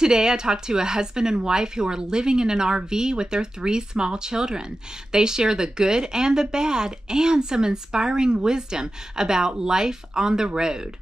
Today, I talked to a husband and wife who are living in an RV with their three small children. They share the good and the bad and some inspiring wisdom about life on the road.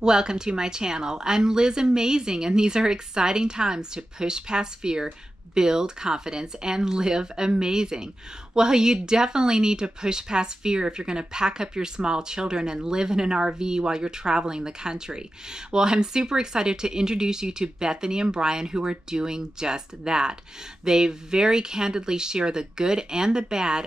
Welcome to my channel. I'm Liz Amazing, and these are exciting times to push past fear, build confidence, and live amazing. Well, you definitely need to push past fear if you're going to pack up your small children and live in an RV while you're traveling the country. Well, I'm super excited to introduce you to Bethany and Bryan, who are doing just that. They very candidly share the good and the bad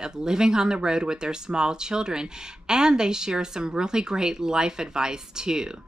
of living on the road with their small children, and they share some really great life advice too.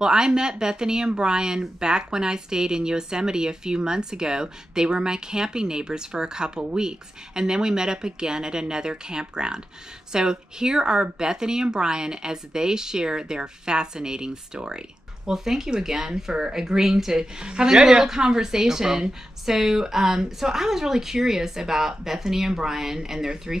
Well, I met Bethany and Bryan back when I stayed in Yosemite a few months ago. They were my camping neighbors for a couple weeks, and then we met up again at another campground. So here are Bethany and Bryan as they share their fascinating story. Well, thank you again for agreeing to having Yeah, a little yeah. conversation. problem. so, um, so I was really curious about Bethany and Bryan and their three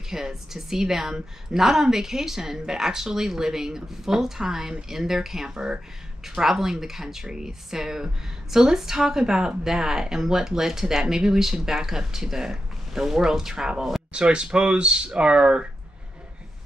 kids to see them not on vacation, but actually living full time in their camper, traveling the country. So, so let's talk about that and what led to that. Maybe we should back up to the the world travel. So I suppose our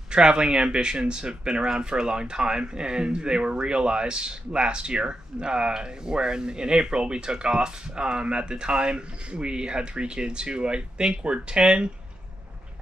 traveling ambitions have been around for a long time, and they were realized last year. Uh, where in, in April we took off. Um, at the time, we had three kids who I think were 10,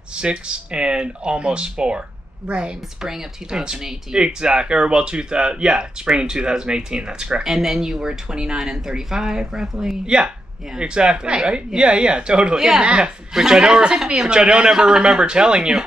6, and almost four. Right. Spring of 2018. Exactly, or well, 2000, yeah, spring of 2018. That's correct. and then you were 29 and 35 roughly. yeah, Yeah. exactly, Right, right? yeah. Yeah, yeah, totally. Yeah. Yeah, which I don't, Took me a which I don't ever remember telling you.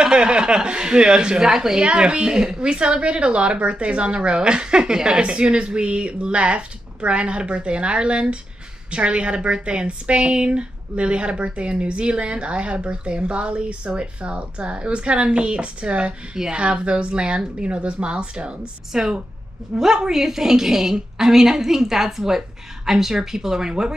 yeah, so- Exactly. Yeah, Yeah. we we celebrated a lot of birthdays on the road. Yeah. As soon as we left, Bryan had a birthday in Ireland, Charlie had a birthday in Spain, Lily had a birthday in New Zealand, I had a birthday in Bali, so it felt uh, it was kind of neat to Yeah. have those land, you know, those milestones. So, what were you thinking? I mean, I think that's what I'm sure people are wondering. What were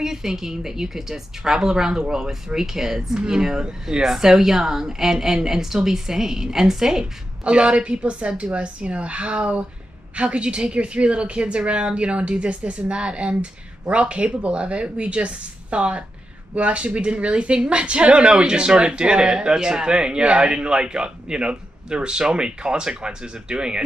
you thinking that you could just travel around the world with three kids, you know, yeah. so young and and and still be sane and safe? A Yeah. lot of people said to us, you know, how how could you take your three little kids around, you know, and do this, this, and that, and we're all capable of it. We just thought, well, actually, we didn't really think much of it. No, no, we just sort of did for it. That's Yeah. the thing. Yeah, Yeah. I didn't like, uh, you know, there were so many consequences of doing it,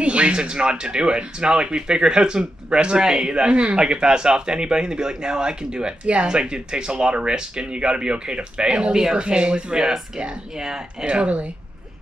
Yeah. reasons not to do it. It's not like we figured out some recipe Right. that Mhm. I could pass off to anybody and they'd be like, no, I can do it. Yeah. It's like it takes a lot of risk and you got to be okay to And fail. Be leap okay with Yeah. risk. Yeah. and- yeah. and- Yeah. Totally.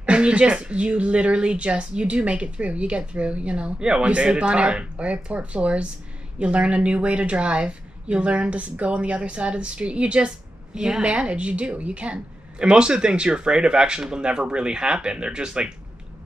And you just, you literally just, you do make it through. You get through, you know. Yeah, one you day at sleep a on air, time. airport floors. You learn a new way to drive. You learn to go on the other side of the street. You just, you Yeah. manage. You do. You can. And most of the things you're afraid of actually will never really happen. They're just like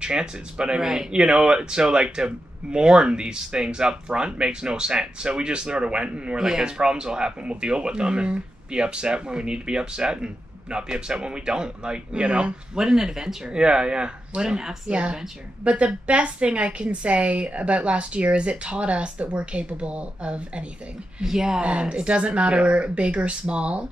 chances. But I Right. mean, you know, so like to mourn these things up front makes no sense. So we just sort of went and we're like, Yeah. as problems will happen, we'll deal with them and Mhm. be upset when we need to be upset and not be upset when we don't. Like, you Mhm. know, What an adventure! yeah, yeah. What an absolute Yeah. adventure! But the best thing I can say about last year is it taught us that we're capable of anything. Yeah. and it doesn't matter big or small.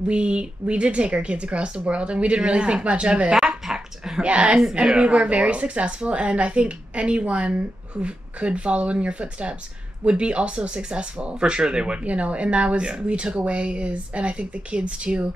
We we did take our kids across the world, and we didn't really think much of it. Backpacked. Yeah, and, and Yeah. we were very world. successful, and I think anyone who could follow in your footsteps would be also successful. For sure they would. You know, and that was Yeah. we took away is, and I think the kids too.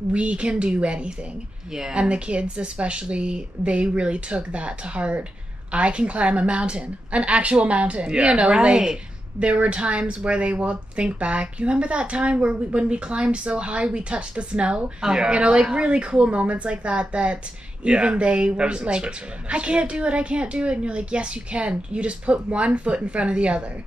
We can do anything, Yeah. and the kids especially, they really took that to heart. I can climb a mountain, an actual mountain. Yeah. You know, like right. There were times where they will think back. You remember that time where we, when we climbed so high we touched the snow? Oh, Yeah. You know, like really cool moments like that. That Yeah, even they That were was in like, "I can't do it, I can't do it," and you're like, "Yes, you can. You just put one foot in front of the other,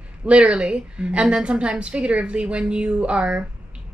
literally." Mhm. And then sometimes figuratively, when you are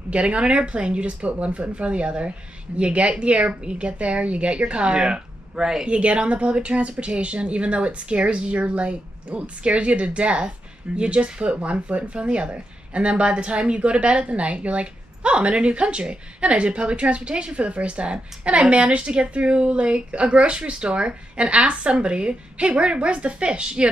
getting on an airplane, you just put one foot in front of the other. You get the air, you get there, you get your car, Yeah. right. you get on the public transportation, even though it scares you like scares you to death. You Mhm. just put one foot in front of the other. And then by the time you go to bed at the night, you're like, oh, I'm in a new country. And I did public transportation for the first time. And I managed to get through like a grocery store and ask somebody, hey, where, where's the fish? You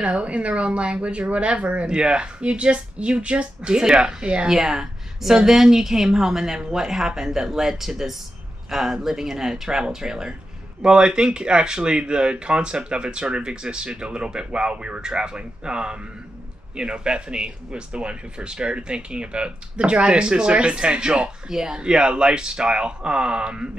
know, in their own language or whatever. And Yeah. you just, you just do. Yeah. Yeah. Yeah. So Yeah. then you came home, and then what happened that led to this uh, living in a travel trailer? Well, I think actually the concept of it sort of existed a little bit while we were traveling. Um, you know, Bethany was the one who first started thinking about The driving this is a potential, Yeah. yeah, lifestyle. Um, and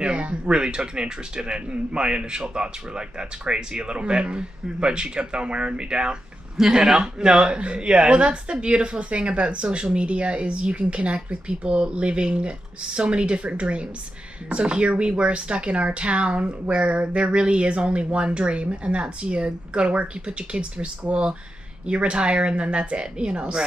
Yeah. really took an interest in it, and my initial thoughts were like, "That's crazy" a little bit, Mhm. but she kept on wearing me down. You know, no, yeah, Well, that's the beautiful thing about social media is you can connect with people living so many different dreams. So here we were stuck in our town where there really is only one dream, and that's you go to work, you put your kids through school, you retire, and then that's it. You know, Right.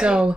so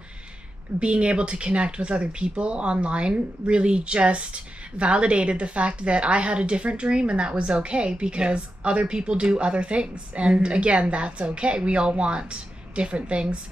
being able to connect with other people online really just validated the fact that I had a different dream and that was okay because other people do other things. And Mhm. again, that's okay. We all want different things.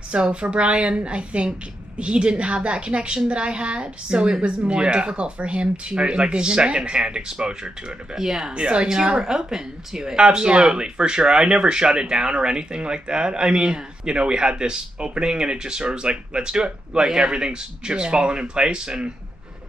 So for Bryan, I think he didn't have that connection that I had, so Mhm. it was more Yeah. difficult for him to I had, like envision secondhand exposure to it a bit. Yeah. Yeah. So But you you were open to it. Absolutely, for sure. I never shut it down or anything like that. I mean, Yeah. you know, we had this opening and it just sort of was like, let's do it. Like Yeah. everything's just Yeah. fallen in place and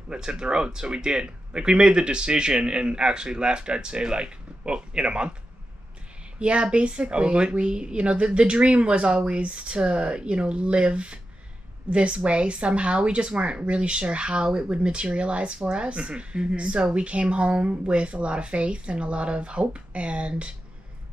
let's hit the road. So we did. Like we made the decision and actually left, I'd say like, well, in a month. Yeah, basically, Probably. we you know the the dream was always to you know live this way somehow. We just weren't really sure how it would materialize for us. Mhm. Mhm. So we came home with a lot of faith and a lot of hope, and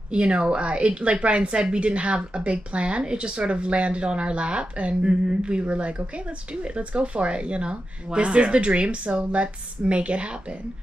you know, uh, it like Bryan said, we didn't have a big plan. It just sort of landed on our lap, and Mhm. we were like, okay, let's do it. Let's go for it. You know, Wow. this Yeah. is the dream, so let's make it happen.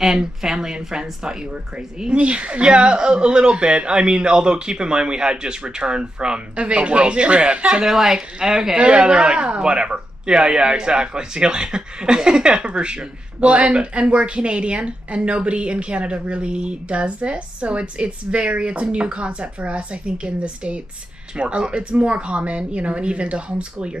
And family and friends thought you were crazy. Yeah, a, a little bit. I mean, although keep in mind we had just returned from A a, world trip. So they're like, okay. They're yeah, like, they're wow. like, whatever. Yeah, yeah, Yeah. exactly. See you later. Yeah. yeah, for sure. Well and bit. and we're canadian and nobody in canada really does this so it's it's very it's a new concept for us i think in the states it's more common. it's more common you know and Mhm. even to homeschool your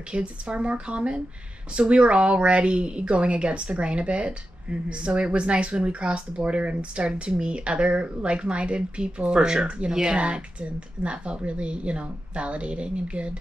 kids it's far more common so we were already going against the grain a bit Mhm. so it was nice when we crossed the border and started to meet other like-minded people For and, sure. you know Yeah. connect and, and that felt really you know validating and good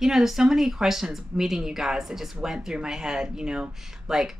You know, there's so many questions meeting you guys that just went through my head. You know, like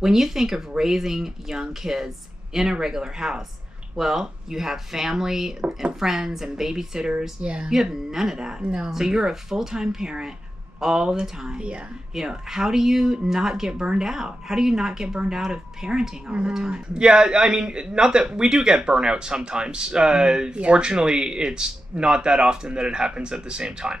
when you think of raising young kids in a regular house, well, you have family and friends and babysitters. yeah You have none of that. no So you're a full time parent all the time. yeah You know, how do you not get burned out? How do you not get burned out of parenting all Mhm. the time? Yeah, I mean, not that we do get burnout sometimes. Uh, Yeah. Fortunately, it's not that often that it happens at the same time.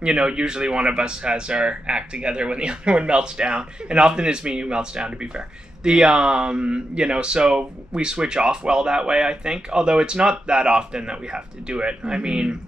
You know, usually one of us has our act together when the other one melts down, and often it's me who melts down. To be fair, the um, you know, so we switch off well that way. I think, although it's not that often that we have to do it. I Mhm. mean.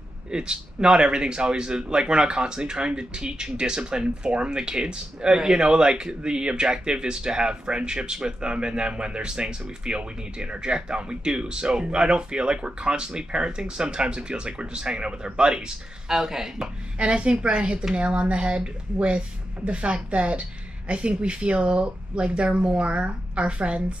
It's not everything's always a, like we're not constantly trying to teach and discipline and form the kids. Uh, Right. You know, like the objective is to have friendships with them, and then when there's things that we feel we need to interject on, we do. So Mhm. I don't feel like we're constantly parenting. Sometimes it feels like we're just hanging out with our buddies. Okay. And I think Bryan hit the nail on the head with the fact that I think we feel like they're more our friends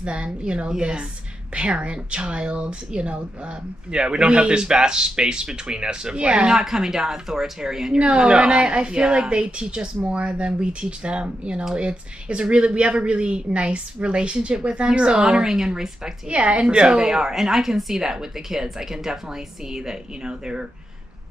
than, you know, Yeah. this parent child, you know. Um, Yeah, we don't have this vast space between us of Yeah. You're not coming down authoritarian. You're no, No. and I, I feel Yeah. like they teach us more than we teach them. You know, it's it's a really we have a really nice relationship with them. You're so honoring and respecting Yeah, them and for so- who they are, and I can see that with the kids. I can definitely see that you know they're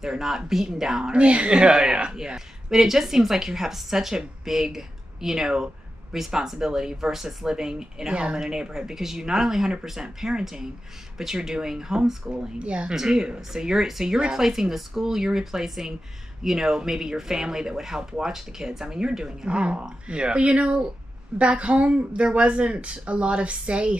they're not beaten down. Or Yeah. anything Yeah, yeah. But it just seems like you have such a big, you know, responsibility versus living in a Yeah. home in a neighborhood because you're not only 100% parenting, but you're doing homeschooling yeah. Mhm. too. So you're so you're Yeah. replacing the school. You're replacing, you know, maybe your family that would help watch the kids. I mean, you're doing it Mhm. all. Yeah. But you know, back home there wasn't a lot of say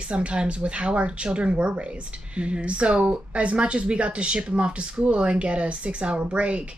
sometimes with how our children were raised. Mm-hmm. So as much as we got to ship them off to school and get a six hour break,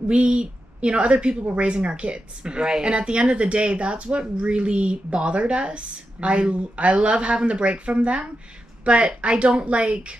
we, you know, other people were raising our kids. Right. And at the end of the day, that's what really bothered us. Mhm. I I love having the break from them, but I don't like.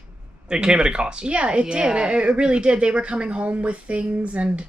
It came at a cost. Yeah, it Yeah. did. It, it really did. They were coming home with things, and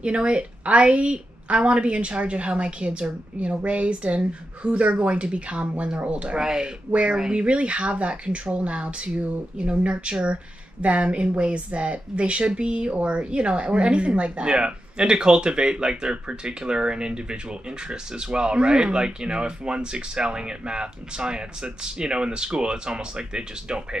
you know, it. I I want to be in charge of how my kids are, you know, raised and who they're going to become when they're older right. where right. we really have that control now to you know nurture them in ways that they should be or you know or Mhm. anything like that Yeah. and to cultivate like their particular and individual interests as well right Mhm. like you know if one's excelling at math and science that's you know in the school it's almost like they just don't pay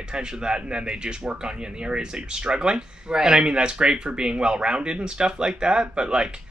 attention to that and then they just work on you in the areas that you're struggling Right. and i mean that's great for being well rounded and stuff like that but like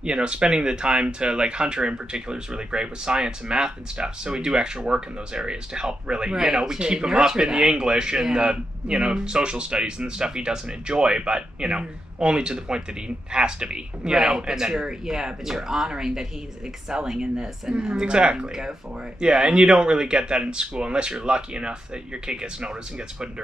you know spending the time to like hunter in particular is really great with science and math and stuff so we do extra work in those areas to help really you know we keep him up in the english and Yeah. the you know Mhm. social studies and the stuff he doesn't enjoy but you know Mhm. only to the point that he has to be you right, know but and then you're yeah, but you're honoring that he's excelling in this and, and Mhm. letting Exactly. go for it. Yeah, and you don't really get that in school unless you're lucky enough that your kid gets noticed and gets put into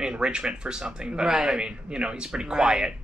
enrichment for something. But I mean, you know, he's pretty Right. quiet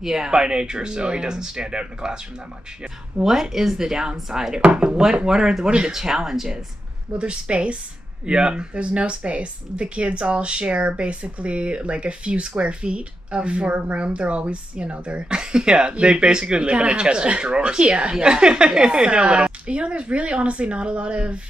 yeah. by nature, so he doesn't stand out in the classroom that much. Yeah. What is the downside? What what are the, what are the challenges? well, there's space. Yeah. Mhm. There's no space. The kids all share basically like a few square feet of Mhm. for a room. They're always, you know, they're yeah, they basically you live in a chest to- of drawers. yeah. Yeah, yeah. You know, Uh, little- you know, there's really honestly not a lot of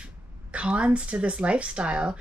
cons to this lifestyle.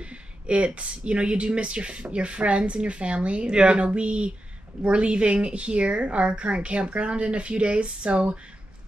It, you know, you do miss your your friends and your family. Yeah. You know, we we're leaving here, our current campground, in a few days, so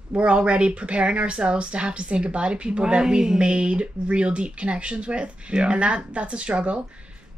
we're already preparing ourselves to have to say goodbye to people that we've made real deep connections with, yeah. and that that's a struggle.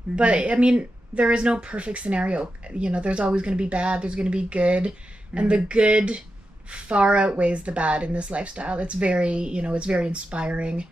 Mm-hmm. But I mean, there is no perfect scenario. You know, there's always going to be bad. There's going to be good, and the good far outweighs the bad in this lifestyle. It's very, you know, it's very inspiring.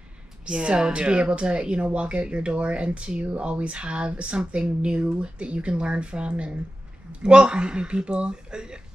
Yeah. So to be able to, you know, walk out your door and to always have something new that you can learn from and Well- meet new people.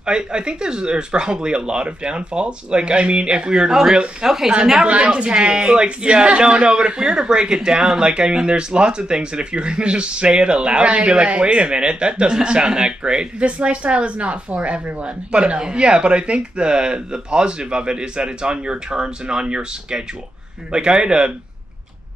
I, I think there's there's probably a lot of downfalls. Like, I mean, if we were to Oh, really. okay, so Uh, now we're into the tag. Like yeah no no but if we were to break it down like I mean there's lots of things that if you were to just say it aloud you'd be Right, like wait a minute that doesn't sound that great This lifestyle is not for everyone. But you know. Yeah. yeah. but I think the the positive of it is that it's on your terms and on your schedule. Mhm. Like I had a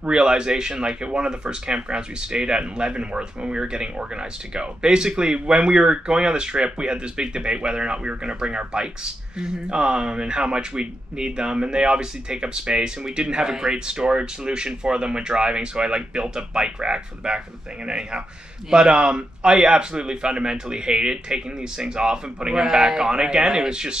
realization like at one of the first campgrounds we stayed at in Leavenworth when we were getting organized to go. Basically, when we were going on this trip, we had this big debate whether or not we were going to bring our bikes Mhm. um, and how much we need them, and they obviously take up space, and we didn't have a great storage solution for them when driving, so I like built a bike rack for the back of the thing. And anyhow, Yeah. but um, I absolutely fundamentally hated taking these things off and putting them back on right, again. It was just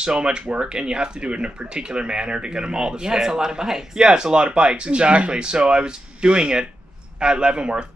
so much work, and you have to do it in a particular manner to get them all to Mm-hmm. yeah, it's a lot of bikes. Yeah, it's a lot of bikes, exactly. so I was doing it at Leavenworth,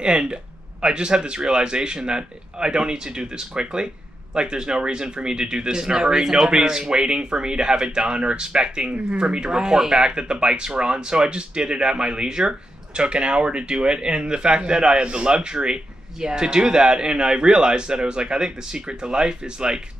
and I just had this realization that I don't need to do this quickly. Like, there's no reason for me to do this There's in a no hurry. Nobody's hurry. waiting for me to have it done or expecting Mhm, for me to right. report back that the bikes were on. So I just did it at my leisure. Took an hour to do it, and the fact Yeah. that I had the luxury Yeah. to do that, and I realized that I was like, I think the secret to life is like,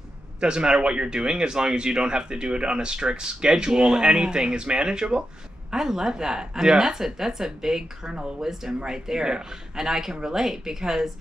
doesn't matter what you're doing as long as you don't have to do it on a strict schedule. Yeah. Anything is manageable. I love that. I Yeah. mean, that's a that's a big kernel of wisdom right there, Yeah. and I can relate because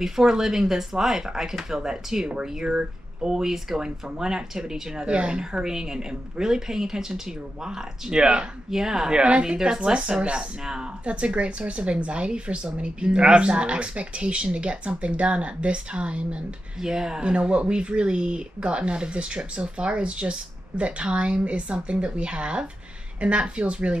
before living this life, I could feel that too, where you're always going from one activity to another Yeah. and hurrying and, and really paying attention to your watch. Yeah. Yeah, Yeah. I And I mean, think there's that's a less of that now. That's a great source of anxiety for so many people. Is that expectation to get something done at this time and Yeah, you know what we've really gotten out of this trip so far is just that time is something that we have and that feels really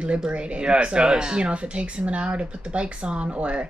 liberating Yeah, it so does. you know if it takes him an hour to put the bikes on or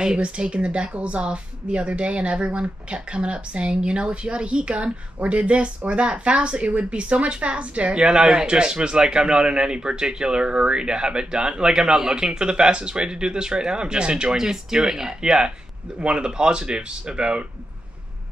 he was taking the decals off the other day and everyone kept coming up saying you know if you had a heat gun or did this or that fast it would be so much faster Yeah, and I Right, just right. was like, I'm not in any particular hurry to have it done. Like, I'm not Yeah. looking for the fastest way to do this right now. I'm just Yeah, enjoying just doing, doing it. Yeah. One of the positives about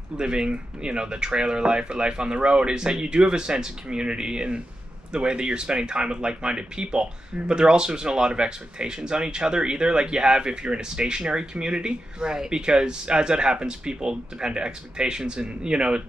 living, you know, the trailer life or life on the road is that mm. you do have a sense of community in the way that you're spending time with like-minded people. Mm-hmm. But there also isn't a lot of expectations on each other either, like you have if you're in a stationary community right. because as that happens people depend to expectations and you know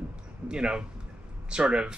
you know sort of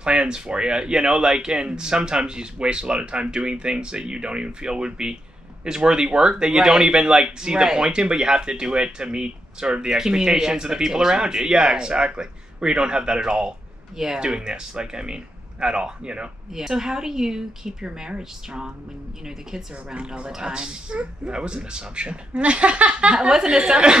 plans for you you know like and Mm-hmm. sometimes you waste a lot of time doing things that you don't even feel would be is worthy work that you Right. don't even like see Right. the point in but you have to do it to meet sort of the Community expectations of the people around you yeah. Right. exactly where you don't have that at all Yeah. doing this like i mean at all you know Yeah. So how do you keep your marriage strong when you know the kids are around all the time? That's- that was an assumption That wasn't a something.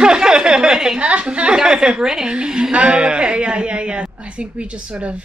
You guys are grinning. You guys are grinning. Oh, Yeah. okay, yeah, yeah, yeah. I think we just sort of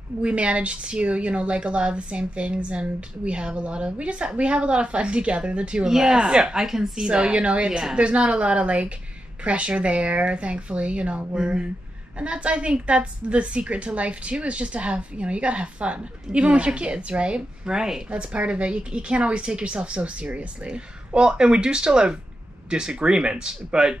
we managed to, you know, like a lot of the same things, and we have a lot of we just ha- we have a lot of fun together, the two of Yeah, us. Yeah. I can see so that. you know, it's yeah. there's not a lot of like pressure there. Thankfully, you know, we're Mhm. And that's I think that's the secret to life too is just to have you know you gotta have fun. Even with your kids right? Right. that's part of it. You, you can't always take yourself so seriously. Well, and we do still have disagreements, but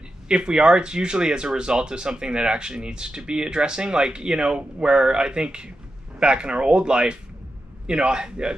if we are, it's usually as a result of something that actually needs to be addressing. Like, you know, where I think back in our old life, you know, uh,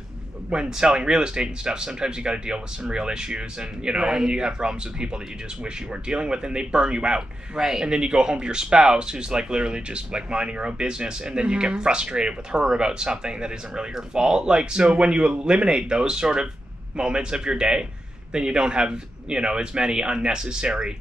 when selling real estate and stuff, sometimes you got to deal with some real issues, and you know, Right. and you have problems with people that you just wish you weren't dealing with, and they burn you out. Right. And then you go home to your spouse, who's like literally just like minding her own business, and then you get frustrated with her about something that isn't really her fault. Like, so when you eliminate those sort of moments of your day, then you don't have you know as many unnecessary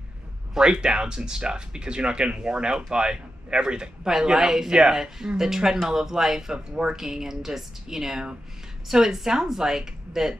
breakdowns and stuff because you're not getting worn out by everything. by you know, life yeah. and the, the Mhm. treadmill of life of working and just you know so it sounds like that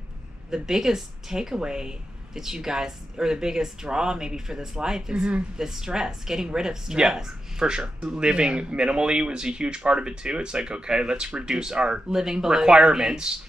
the biggest takeaway that you guys or the biggest draw maybe for this life is Mhm. the stress getting rid of stress Yeah. For sure, living Yeah. minimally was a huge part of it too. It's like okay, let's reduce our living below requirements.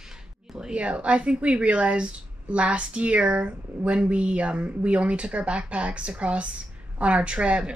Yeah, I think we realized last year when we um, we only took our backpacks across on our trip Yeah.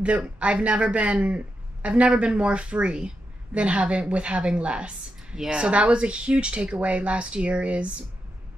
that I've never been I've never been more free than Mm-hmm. having with having less. Yeah So that was a huge takeaway last year is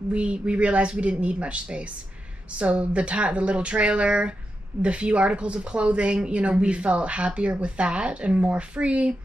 we we realized we didn't need much space. So the ti the little trailer, the few articles of clothing, you know, we Mhm. felt happier with that and more free.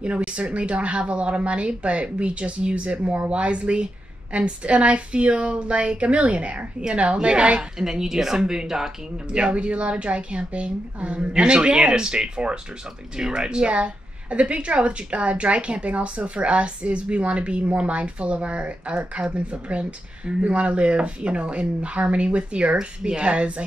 You know, we certainly don't have a lot of money, but we just use it more wisely. And st- and I feel like a millionaire, you know, like yeah. I and then you do you know. some boondocking and yeah, we do a lot of dry camping. Um, Mhm. and Usually again, in a state forest or something too, Yeah. right? So- yeah. The big draw with uh, dry camping also for us is we want to be more mindful of our, our carbon footprint. We Mhm. want to live, you know, in harmony with the earth Yeah. because I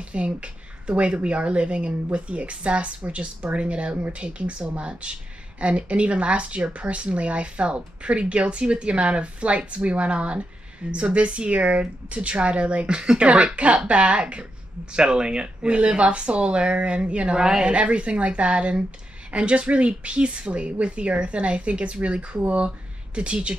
think the way that we are living and with the excess, we're just burning it out and we're taking so much. And and even last year, personally, I felt pretty guilty with the amount of flights we went on. Mhm. So this year, to try to like kind of cut back, Settling it. we Yeah. live Yeah. off solar and you know Right. and everything like that and and just really peacefully with the earth. And i think it's really cool to teach your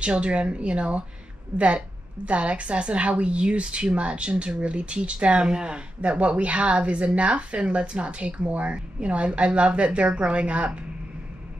children you know that that excess and how we use too much and to really teach them yeah. that what we have is enough and let's not take more. You know i, I love that they're growing up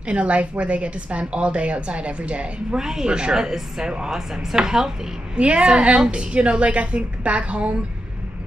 in a life where they get to spend all day outside every day. Right. For sure. that is so awesome. So healthy. Yeah, So and healthy. you know, like I think back home,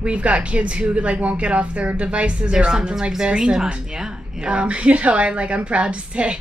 we've got kids who like won't get off their devices they're or on something the like this. screen and, time yeah yeah Um, you know, I like I'm proud to say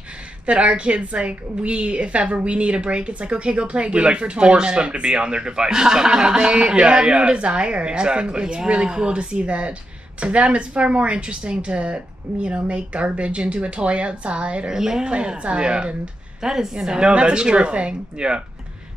that our kids like we if ever we need a break, it's like okay, go play a We game like for twenty force minutes. them to be on their device. You know, Sometimes. they, they have yeah. no desire. Exactly. I think it's really cool to see that. To them, it's far more interesting to you know make garbage into a toy outside or like play outside Yeah. and that is you so know No, that's, that's a cool true. thing yeah.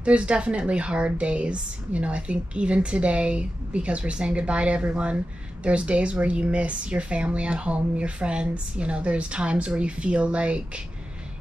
There's definitely hard days. You know, I think even today, because we're saying goodbye to everyone, there's days where you miss your family at home, your friends. You know, there's times where you feel like,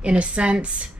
in a sense,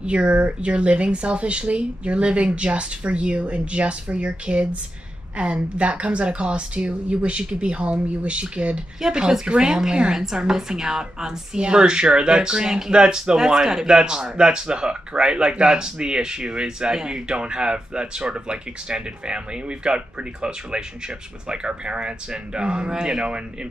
you're you're living selfishly. You're living just for you and just for your kids. And that comes at a cost too. You wish you could be home. You wish you could. Yeah, because help family. grandparents are missing out on seeing For sure, that's that's the That's one. be That's hard. that's the hook, right? Like that's the issue is that Yeah. you don't have that sort of like extended family. We've got pretty close relationships with like our parents, and um, Mm-hmm. Right. you know, and in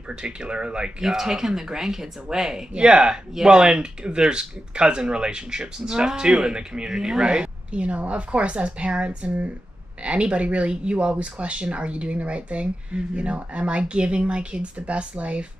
particular, like You've um, taken the grandkids away. Yeah. Yeah. Well, and there's cousin relationships and stuff too in the community, Yeah. right? You know, of course, as parents and anybody really, you always question: Are you doing the right thing? Mhm. you know am i giving my kids the best life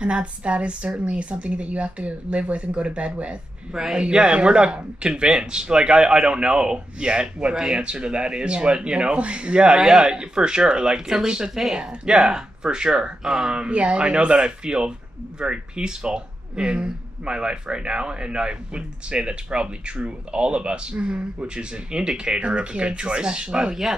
and that's that is certainly something that you have to live with and go to bed with right? Yeah, okay and we're not that? convinced. Like I, I don't know yet what Right. the answer to that is. Yeah, what you know? Yeah, Right. yeah, for sure. Like It's a leap of faith. yeah. Yeah, for sure. Yeah. Um, Yeah, it I know is. that I feel very peaceful in Mm-hmm. my life right now, and I would say that's probably true with all of us, hmm which is an indicator of a good choice. especially. Oh yeah,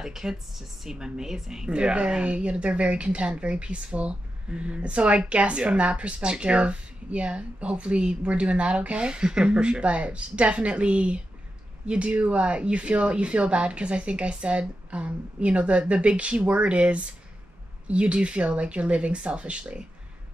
the kids just seem amazing. they're Yeah. very you know they're very content very peaceful Mhm. so i guess Yeah. from that perspective yeah hopefully we're doing that okay for sure. but definitely you do uh, you feel you feel bad because i think i said um, you know the the big key word is you do feel like you're living selfishly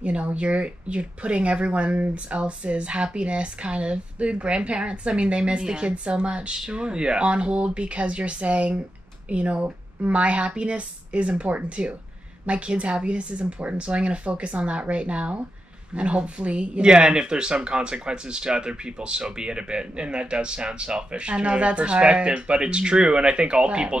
you know you're you're putting everyone else's happiness kind of the grandparents i mean they miss the kids so much Sure. yeah. on hold because you're saying you know my happiness is important too my kids happiness is important so i'm going to focus on that right now and hopefully, you know, Yeah, and if there's some consequences to other people, so be it a bit. And that does sound selfish I to know a that's perspective, hard. but it's Mhm. true. And I think all But- people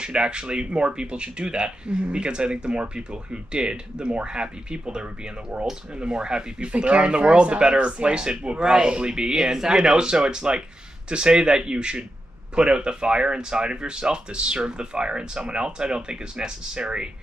should actually, more people should do that mhm. because I think the more people who did, the more happy people there would be in the world, and the more happy people there are in the world, the better place yeah. it will Right, probably be. And you know, so it's like to say that you should put out the fire inside of yourself to serve the fire in someone else. I don't think is necessarily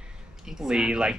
Exactly. like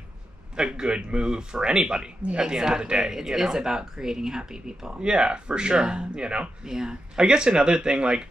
a good move for anybody Yeah. at the end of the day. It you is know? about creating happy people. Yeah, for sure. Yeah. You know, Yeah. I guess another thing like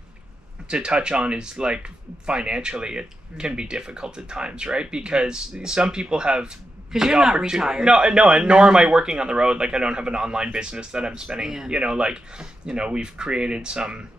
to touch on is like financially, it Mm. can be difficult at times, right? Because some people have Because you're not retired. No, no, and nor No. am I working on the road. Like I don't have an online business that I'm spending. Yeah. You know, like you know, we've created some.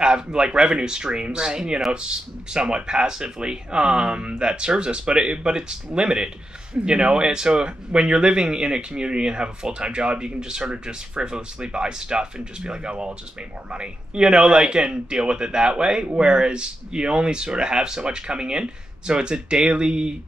Uh, like revenue streams, Right. you know, s- somewhat passively, um, that serves us, but it, but it's limited, you know. And so when you're living in a community and have a full time job, you can just sort of just frivolously buy stuff and just be like, oh well, I'll just make more money, you know, like and deal with it that way. Whereas you only sort of have so much coming in, so it's a daily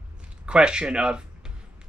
question of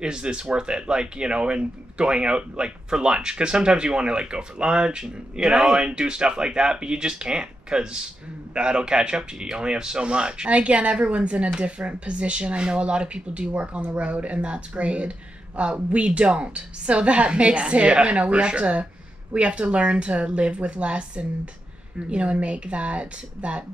is this worth it like you know and going out like for lunch because sometimes you want to like go for lunch and you know Right. and do stuff like that but you just can't because Mm. that'll catch up to you you only have so much And again, everyone's in a different position. I know a lot of people do work on the road, and that's great. Uh, we don't, so that makes Mm-hmm. Yeah. it. Yeah, you know, we have sure. to we have to learn to live with less, and Mhm. you know, and make that that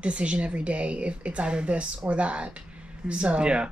decision every day. If it's either this or that. Mhm. So yeah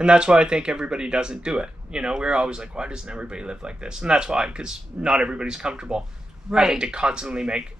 and that's why i think everybody doesn't do it you know we're always like why doesn't everybody live like this and that's why because not everybody's comfortable right. having Right. to constantly make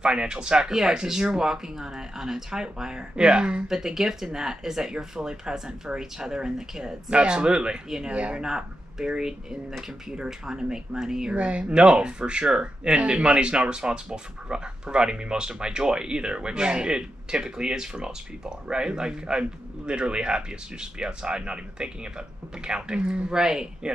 financial sacrifices Yeah, because you're walking on a on a tight wire. yeah Mhm. But the gift in that is that you're fully present for each other and the kids. Yeah. absolutely You know, Yeah. you're not buried in the computer trying to make money or right. No, Yeah. for sure. And And- money's not responsible for provi- providing me most of my joy either, which Right. it typically is for most people, right? Mhm. Like I'm literally happiest to just be outside, not even thinking about accounting. Mhm. Right, You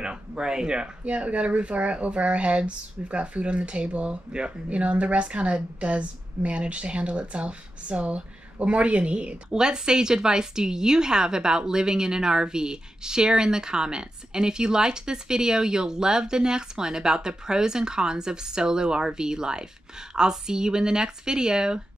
know? right. Yeah. Yeah, we got a roof over, over our heads. We've got food on the table. Mhm. You know, and the rest kind of does manage to handle itself. So, what more do you need? What sage advice do you have about living in an RV? Share in the comments. And if you liked this video, you'll love the next one about the pros and cons of solo RV life. I'll see you in the next video.